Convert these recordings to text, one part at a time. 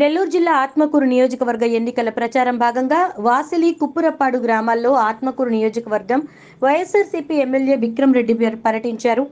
నెల్లూరు జిల్లా ఆత్మకూరు నియోజకవర్గ ఎన్నికల ప్రచారం భాగంగా వాసిలి కుప్పురప్పాడు గ్రామాల్లో ఆత్మకూరు నియోజకవర్గం వైఎస్ఆర్సీపీ ఎమ్మెల్యే విక్రమ్ రెడ్డి పర్యటించారు.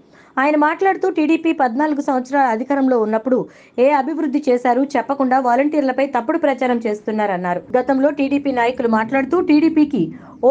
ఆయన మాట్లాడుతూ టీడీపీ పద్నాలుగు సంవత్సరాల అధికారంలో ఉన్నప్పుడు ఏ అభివృద్ధి చేశారు చెప్పకుండా వాలంటీర్లపై తప్పుడు ప్రచారం చేస్తున్నారన్నారు. గతంలో టీడీపీ నాయకులు మాట్లాడుతూ టీడీపీకి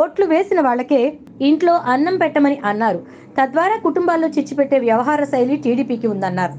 ఓట్లు వేసిన వాళ్ళకే ఇంట్లో అన్నం పెట్టమని అన్నారు. తద్వారా కుటుంబాల్లో చిచ్చిపెట్టే వ్యవహార శైలి టీడీపీకి ఉందన్నారు.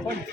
అందరికీ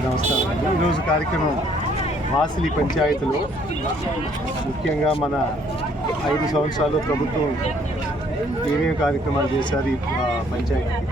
నమస్కారం. అండి ఈరోజు కార్యక్రమం వాసిలి పంచాయతీలో. ముఖ్యంగా మన ఐదు సంవత్సరాలు ప్రభుత్వం ఏమేమి కార్యక్రమాలు చేశారు ఈ పంచాయతీ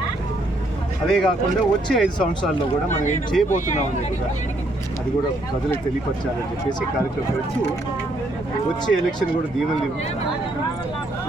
అదే కాకుండా వచ్చే ఐదు సంవత్సరాల్లో కూడా మనం ఏం చేయబోతున్నాం అనేది కూడా అది కూడా ప్రజలకు తెలియపరచాలని చెప్పేసి కార్యక్రమం పెడుతూ వచ్చే ఎలక్షన్ కూడా దీవెనలు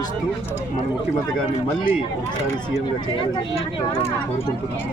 ఇస్తూ మన ముఖ్యమంత్రి గారిని మళ్ళీ ఒకసారి సీఎంగా చేయాలని చెప్పి కోరుకుంటున్నాం.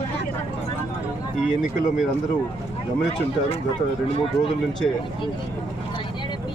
ఈ ఎన్నికల్లో మీరందరూ గమనించుంటారు గత రెండు మూడు రోజుల నుంచే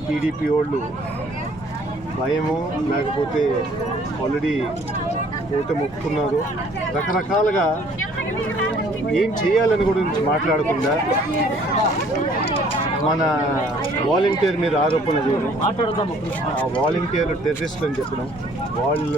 టీడీపీ వాళ్ళు భయమో లేకపోతే ఆల్రెడీ ఓటమి మొక్కుతున్నారు రకరకాలుగా ఏం చేయాలని గురించి మాట్లాడకుండా మన వాలంటీర్ మీద ఆరోపణ చేయడం ఆ వాలంటీర్ టెర్రరిస్టులు అని చెప్పడం వాళ్ళ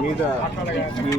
మీద ఈ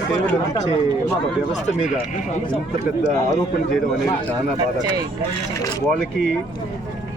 సేవలు అందించే ఒక వ్యవస్థ మీద ఇంత పెద్ద ఆరోపణ చేయడం అనేది చాలా బాధ వాళ్ళకి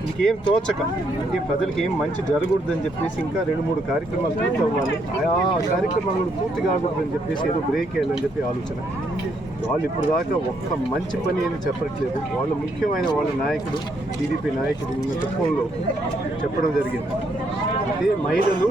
ఇంకేం తోచక అంటే ప్రజలకి ఏం మంచి జరగకూడదని చెప్పేసి ఇంకా రెండు మూడు కార్యక్రమాలు పూర్తి అవ్వాలి ఆ కార్యక్రమాలు పూర్తి కాకూడదని చెప్పేసి ఏదో బ్రేక్ వేయాలని చెప్పి ఆలోచన. వాళ్ళు ఇప్పుడు దాకా ఒక్క మంచి పని అని చెప్పట్లేదు. వాళ్ళ ముఖ్యమైన వాళ్ళ నాయకుడు టీడీపీ నాయకుడు ఉన్న తత్వంలో చెప్పడం జరిగింది. అంటే మహిళలు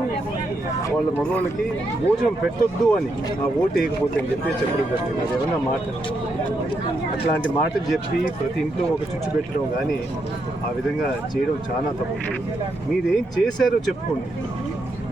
వాళ్ళ మగవాళ్ళకి భోజనం పెట్టొద్దు అని ఆ ఓటు వేయకపోతే అని చెప్పి చెప్పడం జరిగింది. అది ఏమన్నా మాట? అట్లాంటి మాటలు చెప్పి ప్రతి ఇంట్లో ఒక చుచ్చు పెట్టడం కానీ ఆ విధంగా చేయడం చాలా తప్పు. మీరేం చేశారో చెప్పుకోండి.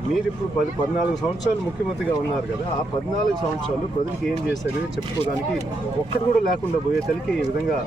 మీరు ఇప్పుడు పది పద్నాలుగు సంవత్సరాలు ముఖ్యమంత్రిగా ఉన్నారు కదా ఆ పద్నాలుగు సంవత్సరాలు ప్రజలకు ఏం చేశారని చెప్పుకోవడానికి ఒక్కటి కూడా లేకుండా పోయే తల్లికి ఈ విధంగా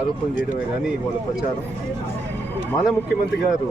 ఆరోపణ చేయడమే కానీ వాళ్ళ ప్రచారం. మన ముఖ్యమంత్రి గారు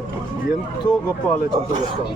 ఎంతో గొప్ప ఆలోచనతో వస్తాం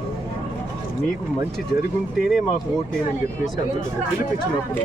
మీకు మంచి జరుగుంటేనే మాకు ఓటేనని చెప్పేసి అంత పిలుపు ఇచ్చినప్పుడు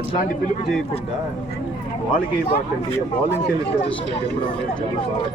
అట్లాంటి పిలుపు చేయకుండా వాళ్ళకి ఇంపార్టెంట్ ఈ వాలంటీర్ టెరిస్ట్ చెప్పడం అనేది చాలా బాగా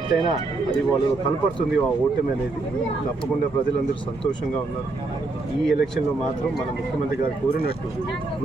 ఎట్టయినా అది వాళ్ళు కనపడుతుంది ఆ ఓటమి అనేది. తప్పకుండా ప్రజలందరూ సంతోషంగా ఉన్నారు. ఈ ఎలక్షన్లో మాత్రం మన ముఖ్యమంత్రి గారు కోరినట్టు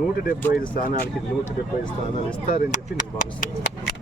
నూట డెబ్బై ఐదు స్థానాలకి నూట డెబ్బై ఐదు స్థానాలు ఇస్తారని చెప్పి నేను భావిస్తున్నాను.